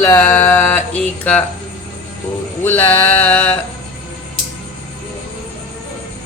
উলাইকা উলা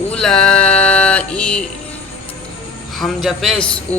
উলাই হামজা পেশ উ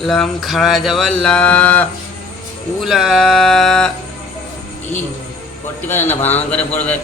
লাম খাড়া যাওয়া লা উলা ই পড়তে পারে না বানান করে পড়বে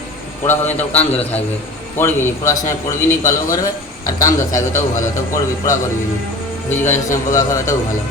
পড়া হবে তো কান ধরে থাকবে পড়বি নি পড়ার সময় পড়বি নি গল্প করবে আর কান ধরে থাকবে তাও ভালো তাও পড়বি পড়া করবি নি বুঝি গাছের সময় খাবে তাও ভালো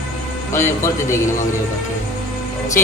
দেখি না ছি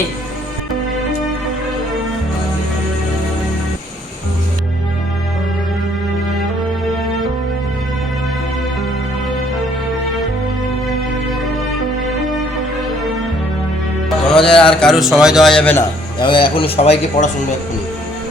তোমাদের আর কারোর সময় দেওয়া যাবে না। এবং এখনই সবাইকে পড়া শুনবে এক্ষুনি।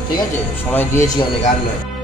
ঠিক আছে? সময় দিয়েছি অনেক, আর নয়।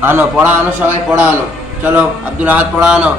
আনো, পড়া আনো সবাই, পড়া আনো। চলো, আব্দুল আহাদ, পড়া আনো।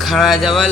খাড়া যাওয়া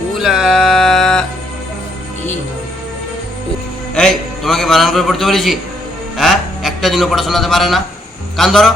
উলা ই এই তোমাকে বানান করে পড়তে বলেছি। হ্যাঁ? একটা দিনও পড়া শোনাতে পারে না। কান ধরো।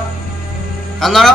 কান ধরো।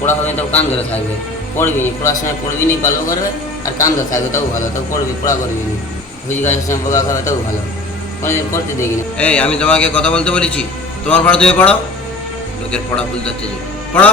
পড়া হবে তাও কান ধরে থাকবে। পড়বি নি পড়ার সময় পড়বি নি ভালো করবে। আর কান ধরে থাকবে তাও ভালো তাও পড়বি পড়া করবি নি। বুঝি গাছের সময় বোকা খাবে তাও ভালো। কোনোদিন করতে দেখি না এই আমি তোমাকে কথা বলতে বলেছি। তোমার পড়া তুমি পড়ো। লোকের পড়া ভুল যাচ্ছে যে পড়ো।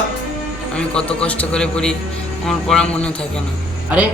আমি কত কষ্ট করে পড়ি আমার পড়া মনে থাকে না। আরে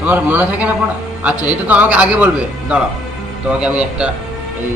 তোমার মনে থাকে না পড়া? আচ্ছা এটা তো আমাকে আগে বলবে। দাঁড়াও, তোমাকে আমি একটা এই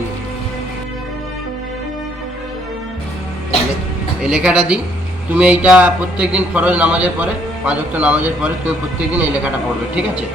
এই লেখাটা দিই। তুমি এইটা প্রত্যেকদিন ফরজ নামাজের পরে, পাঁচ ওয়াক্ত নামাজের পরে তুমি প্রত্যেকদিন এই লেখাটা পড়বে, ঠিক আছে?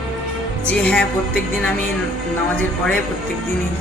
জি হ্যাঁ প্রত্যেক দিন আমি নামাজের পরে প্রত্যেক দিনই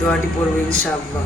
দোয়াটি পড়ব, ইনশাআল্লাহ।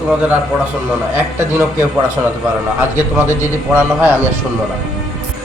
তোমাদের আর পড়া শুনবো না একটা দিনও কেউ পড়া শোনাতে পারো না আজকে তোমাদের যদি পড়ানো হয় আমি আর শুনবো না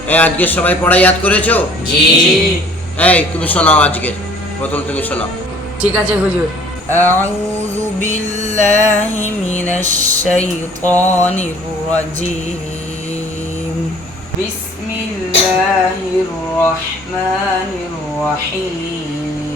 এই আজকে সবাই পড়া ইয়াদ করেছো জি এই তুমি শোনাও আজকে প্রথম তুমি শোনাও ঠিক আছে হুজুর أعوذ بالله من الشيطان الرجيم بسم الله الرحمن الرحيم.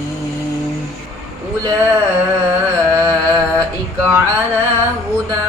أولئك على هدى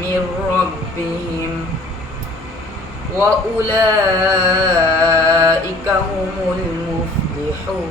من ربهم. وأولئك هم المفلحون.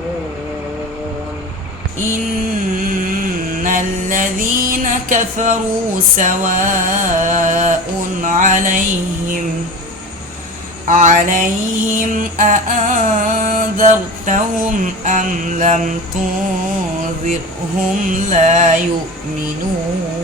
إن الذين كفروا سواء عليهم عليهم أأنذرتهم أم لم تنذرهم لا يؤمنون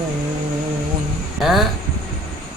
হ্যাঁ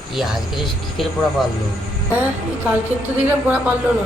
কি আজকে কি করে পড়া পারলো হ্যাঁ এই কালকের তো দেখলাম পড়া পারলো না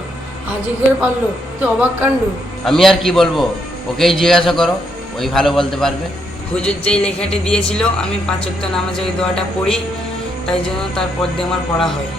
আজকে করে পারলো তো অবাক কাণ্ড আমি আর কি বলবো ওকেই জিজ্ঞাসা করো ওই ভালো বলতে পারবে হুজুর যেই লেখাটি দিয়েছিল আমি পাঁচক্ত নামাজে ওই দোয়াটা পড়ি তাই জন্য তারপর দিয়ে আমার পড়া হয়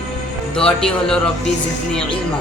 দোয়াটি হলো রব্বি জিদনি ইলমা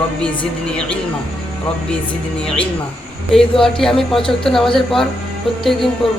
রব্বি জিদনি ইলমা রব্বি জিদনি ইলমা। এই দোয়াটি আমি পাঁচ নামাজের পর প্রত্যেক দিন পড়ব।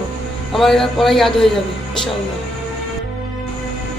আমার এবার পড়া ইয়াদ হয়ে যাবে ইনশাআল্লাহ।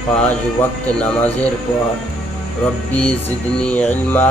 পাঁচ ওয়াক্ত নামাজের পর রব্বি জিদনি ইলমা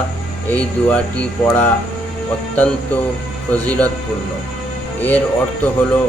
এই দোয়াটি পড়া অত্যন্ত ফজিলতপূর্ণ। এর অর্থ হলো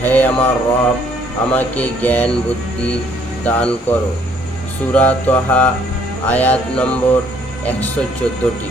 হে আমার রব আমাকে জ্ঞান বুদ্ধি দান করো। সুরা তহা আয়াত নম্বর একশো চোদ্দোটি।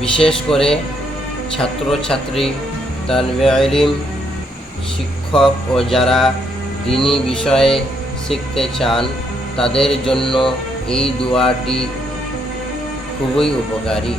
বিশেষ করে ছাত্রছাত্রী আলিম, শিক্ষক ও যারা দিনী বিষয়ে শিখতে চান, তাদের জন্য এই দোয়াটি খুবই উপকারী।